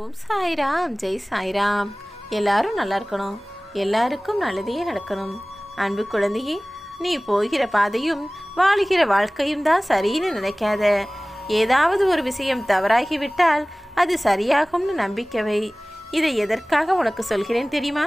ஓம் சாய்ராம். ஜெய் சாய்ராம். எல்லாரும் நல்லா இருக்கணும் எல்லாருக்கும் நல்லதையே நடக்கணும். அன்பு குழந்தையே நீ போகிற பாதையும் வாழுகிற வாழ்க்கையும் தான் சரின்னு நினைக்காத. ஏதாவது ஒரு விஷயம் தவறாகிவிட்டால் அது சரியாகும்னு நம்பிக்கவை இதை எதற்காக உனக்கு சொல்கிறேன் தெரியுமா?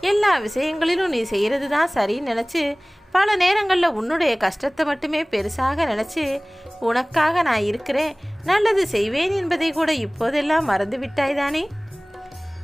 எல்லா விஷயங்களிலும் நீ செய்கிறது தான் சரின்னு நினச்சி பல நேரங்களில் உன்னுடைய கஷ்டத்தை மட்டுமே பெருசாக நினச்சி உனக்காக நான் இருக்கிறேன் நல்லது செய்வேன் என்பதை கூட இப்போதெல்லாம் மறந்து விட்டாய்தானே?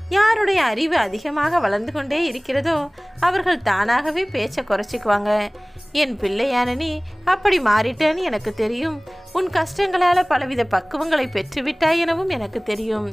யாருடைய அறிவு அதிகமாக வளர்ந்து கொண்டே இருக்கிறதோ அவர்கள் தானாகவே பேச்சை குறைச்சிக்குவாங்க. என் பிள்ளையான நீ அப்படி மாறிட்டேன்னு எனக்கு தெரியும். உன் கஷ்டங்களால் பலவித பக்குவங்களை பெற்றுவிட்டாய் எனவும் எனக்கு தெரியும்.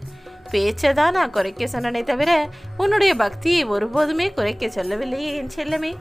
பேச்சை தான் நான் குறைக்க சொன்னனே தவிர உன்னுடைய பக்தியை ஒருபோதுமே குறைக்க சொல்லவில்லையே என் செல்லமே.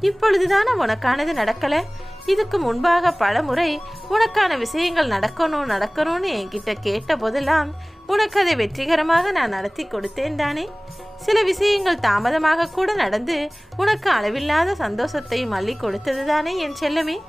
இப்பொழுதுதானே உனக்கானது நடக்கலை? இதுக்கு முன்பாக பல முறை உனக்கான விஷயங்கள் நடக்கணும் நடக்கணும்னு என்கிட்ட கேட்ட போதெல்லாம் உனக்கு அதை வெற்றிகரமாக நான் நடத்தி கொடுத்தேன் தானே. சில விஷயங்கள் தாமதமாக கூட நடந்து உனக்கு அளவில்லாத சந்தோஷத்தையும் அள்ளி கொடுத்தது தானே என் செல்லமே.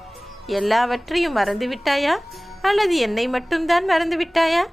எல்லாவற்றையும் மறந்து விட்டாயா அல்லது என்னை மட்டும்தான் மறந்து விட்டாயா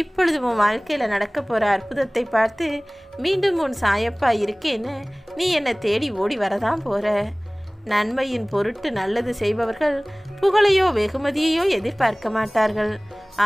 இப்பொழுது உன் வாழ்க்கையில் நடக்க போகிற அற்புதத்தை பார்த்து மீண்டும் உன் சாயப்பா இருக்கேன்னு நீ என்னை தேடி ஓடி வரதான் போகிற நன்மையின் பொருட்டு நல்லது செய்பவர்கள் புகழையோ வெகுமதியையோ எதிர்பார்க்க மாட்டார்கள்.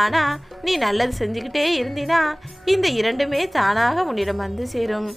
ஆனால் நீ நல்லது செஞ்சுக்கிட்டே இருந்தினா இந்த இரண்டுமே தானாக உன்னிடம் வந்து சேரும்.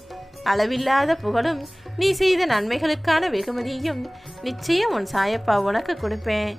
அளவில்லாத புகழும் நீ செய்த நன்மைகளுக்கான வெகுமதியையும் நிச்சயம் உன் சாயப்பா உனக்கு கொடுப்பேன்.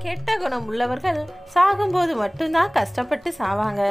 கெட்ட குணம் உள்ளவர்கள் சாகும்போது மட்டும்தான் கஷ்டப்பட்டு சாவாங்க.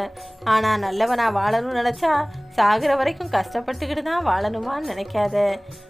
ஆனால் நல்லவனாக வாழணும்னு நினச்சா சாகிற வரைக்கும் கஷ்டப்பட்டுக்கிட்டு தான் வாழணுமான்னு நினைக்காத.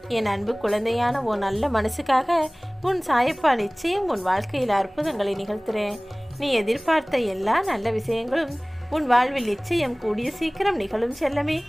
என் அன்பு குழந்தையான உன் நல்ல மனசுக்காக உன் சாயப்பா நிச்சயம் உன் வாழ்க்கையில் அற்புதங்களை நிகழ்த்துறேன். நீ எதிர்பார்த்த எல்லா நல்ல விஷயங்களும் உன் வாழ்வில் நிச்சயம் கூடிய சீக்கிரம் நிகழும் செல்லமே.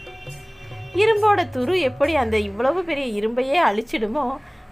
இரும்போட துரு எப்படி அந்த இவ்வளவு பெரிய இரும்பையே அழிச்சிடுமோ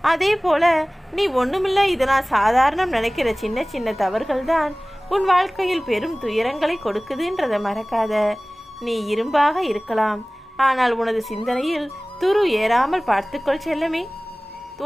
அதே போல நீ ஒண்ணுமில்ல இதை நான் சாதாரணம் நினைக்கிற சின்ன சின்ன தவறுகள் தான் உன் வாழ்க்கையில் பெரும் துயரங்களை கொடுக்குதுன்றதை மறக்காத. நீ இரும்பாக இருக்கலாம் ஆனால் உனது சிந்தனையில் துரு ஏறாமல் பார்த்துக்கொள் செல்லமே.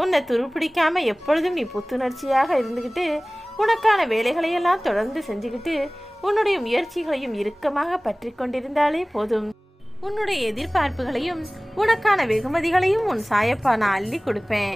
உன்னை துரு பிடிக்காம எப்பொழுதும் நீ புத்துணர்ச்சியாக இருந்துக்கிட்டு உனக்கான வேலைகளையெல்லாம் தொடர்ந்து செஞ்சுக்கிட்டு உன்னுடைய முயற்சிகளையும் இறுக்கமாக பற்றி கொண்டிருந்தாலே போதும். உன்னுடைய எதிர்பார்ப்புகளையும் உனக்கான வெகுமதிகளையும் உன் சாயப்பா நான் அள்ளி கொடுப்பேன்.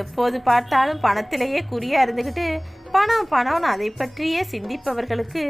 எப்போது பார்த்தாலும் பணத்திலேயே குறியா இருந்துக்கிட்டு பணம் பணம்னு அதை பற்றியே சிந்திப்பவர்களுக்கு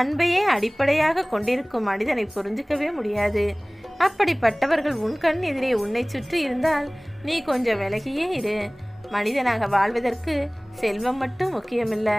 அன்பையே அடிப்படையாக கொண்டிருக்கும் மனிதனை புரிஞ்சுக்கவே முடியாது. அப்படிப்பட்டவர்கள் உன் கண் எதிரே உன்னை சுற்றி இருந்தால் நீ கொஞ்சம் விலகியே இரு. மனிதனாக வாழ்வதற்கு செல்வம் மட்டும் முக்கியமில்லை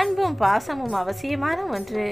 அன்பும் பாசமும் அவசியமான ஒன்று.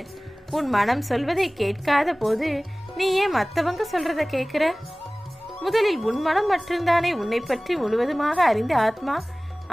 உன் மனம் சொல்வதை கேட்காத போது நீ ஏன் மற்றவங்க சொல்றத கேட்குற முதலில் உன் மனம் மட்டும்தானே உன்னை பற்றி முழுவதுமாக அறிந்த ஆத்மா?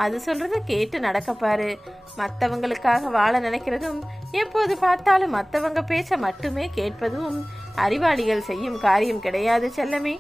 அது சொல்றத கேட்டு நடக்கப்பாரு மற்றவங்களுக்காக வாழ நினைக்கிறதும் எப்போது பார்த்தாலும் மற்றவங்க பேச்ச மட்டுமே கேட்பதும் அறிவாளிகள் செய்யும் காரியம் கிடையாது செல்லமே.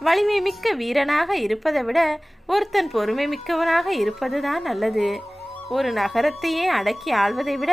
வலிமை மிக்க வீரனாக இருப்பதை விட ஒருத்தன் பொறுமை மிக்கவனாக இருப்பதுதான் நல்லது. ஒரு நகரத்தையே அடக்கி ஆள்வதை விட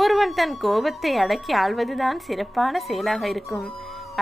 ஒருவன் தன் கோபத்தை அடக்கி ஆள்வதுதான் சிறப்பான செயலாக இருக்கும்.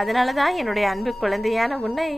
அதனால தான் என்னுடைய அன்பு குழந்தையான உன்னை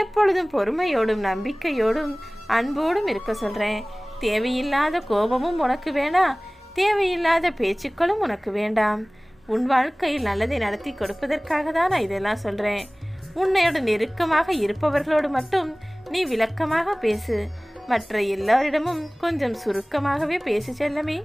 எப்பொழுதும் பொறுமையோடும் நம்பிக்கையோடும் அன்போடும் இருக்க சொல்கிறேன் தேவையில்லாத கோபமும் உனக்கு வேண்டாம் தேவையில்லாத பேச்சுக்களும் உனக்கு வேண்டாம். உன் வாழ்க்கையில் நல்லதை நடத்தி கொடுப்பதற்காக தான் நான் இதெல்லாம் சொல்கிறேன் உன்னையோட நெருக்கமாக இருப்பவர்களோடு மட்டும் நீ விளக்கமாக பேசு. மற்ற எல்லாரிடமும் கொஞ்சம் சுருக்கமாகவே பேசி செல்லமே.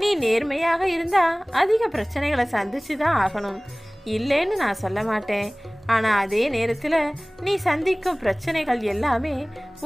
நீ நேர்மையாக இருந்தால் அதிக பிரச்சனைகளை சந்திச்சு தான் ஆகணும். இல்லைன்னு நான் சொல்ல மாட்டேன். ஆனால் அதே நேரத்தில் நீ சந்திக்கும் பிரச்சனைகள் எல்லாமே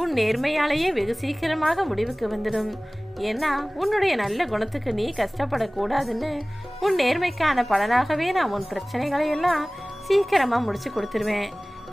உன் நேர்மையாலேயே வெகு சீக்கிரமாக முடிவுக்கு வந்துடும். ஏன்னா உன்னுடைய நல்ல குணத்துக்கு நீ கஷ்டப்படக்கூடாதுன்னு உன் நேர்மைக்கான பலனாகவே நான் உன் பிரச்சனைகளை எல்லாம் சீக்கிரமாக முடிச்சு கொடுத்துருவேன்.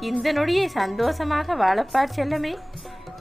இந்த நொடியை சந்தோஷமாக வாழப்பார் செல்லமே.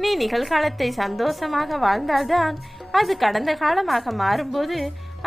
நீ நிகழ்காலத்தை சந்தோஷமாக வாழ்ந்தால்தான் அது கடந்த காலமாக மாறும்போது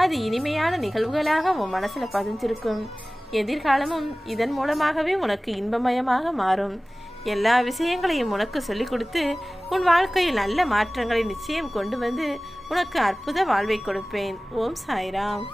அது இனிமையான நிகழ்வுகளாக உன் மனசில் பதிஞ்சிருக்கும். எதிர்காலமும் இதன் மூலமாகவே உனக்கு இன்பமயமாக மாறும். எல்லா விஷயங்களையும் உனக்கு சொல்லிக் கொடுத்து உன் வாழ்க்கையில் நல்ல மாற்றங்களை நிச்சயம் கொண்டு வந்து உனக்கு அற்புத வாழ்வை கொடுப்பேன். ஓம் சாய்ராம்.